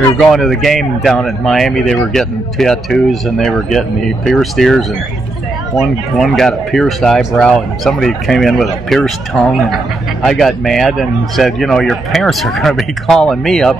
we were going to the game down in Miami. They were getting tattoos and they were getting the pierced ears and one one got a pierced eyebrow and somebody came in with a pierced tongue and I got mad and said, you know, your parents are going to be calling me up.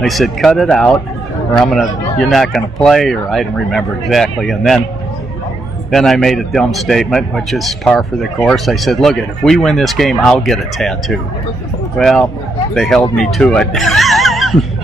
They said, cut it out or I'm gonna you're not gonna play or I didn't remember exactly and then then I made a dumb statement, which is par for the course. I said, look, if we win this game, I'll get a tattoo. Well, they held me to it.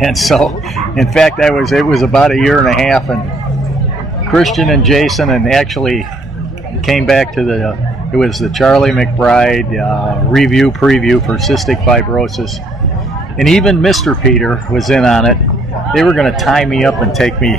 and so, in fact, I was it was about a year and a half, and Christian and Jason, and actually came back to the it was the Charlie McBride uh, review preview for cystic fibrosis, and even Mr. Peter was in on it. They were going to tie me up and take me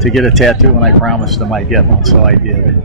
to get a tattoo, and I promised them I'd get one, so I did.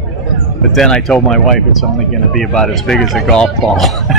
But then I told my wife it's only going to be about as big as a golf ball.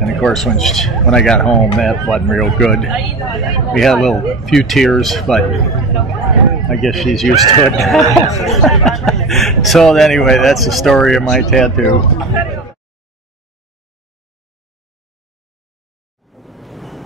and of course, when she, when I got home, that wasn't real good. We had a little few tears, but I guess she's used to it. so anyway, that's the story of my tattoo.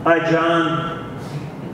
Hi, John.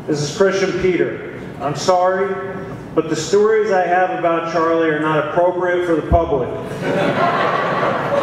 This is Christian Peter. I'm sorry but the stories I have about Charlie are not appropriate for the public.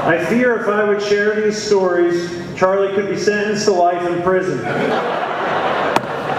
I fear if I would share these stories, Charlie could be sentenced to life in prison.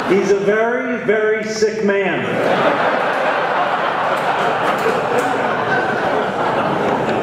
He's a very, very sick man.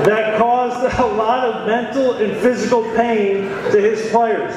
That caused a lot of mental and physical pain to his players.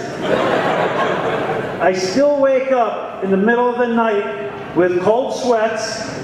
I still wake up in the middle of the night with cold sweats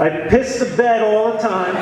I piss the bed all the time.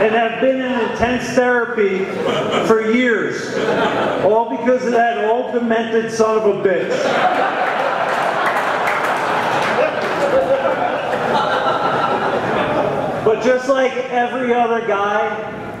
And have been in intense therapy for years. All because of that old demented son of a bitch. But just like every other guy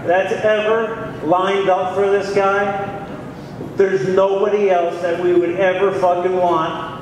that's ever lined up for this guy, there's nobody else that we would ever fucking want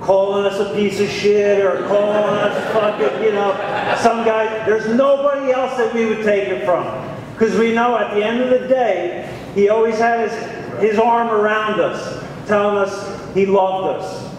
calling us a piece of shit or calling us fucking, you know, some guy. There's nobody else that we would take it from. Because we know at the end of the day, he always had his, his arm around us, telling us he loved us.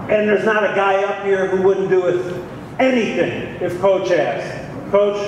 And there's not a guy up here who wouldn't do it anything if Coach asked. Coach,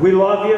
we love you.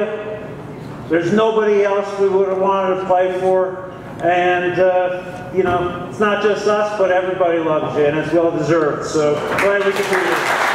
There's nobody else we would have wanted to play for. And, uh, you know, it's not just us, but everybody loves you, and it's well deserved. So glad we could be here.